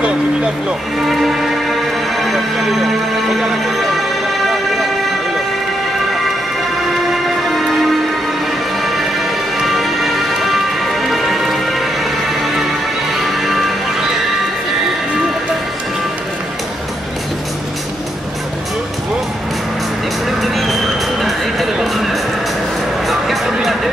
αυτό, μην.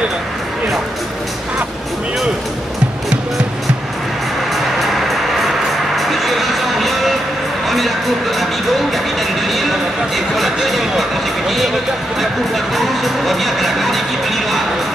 M. Vincent Riolle remet la Coupe à capitaine de Lille, et pour la deuxième fois consécutive, la Coupe de France revient à la grande équipe lilloise.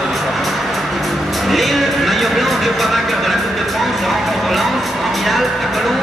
Lille, maillot blanc, deux fois vainqueur de la Coupe de France, rencontre l'Anse en milieu à Colomb.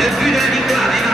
Le but de la victoire.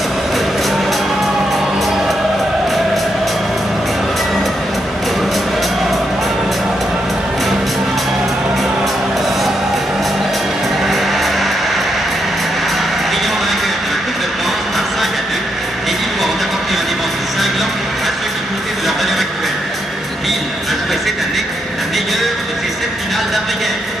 meilleur de ces sept finales d'après-guerre.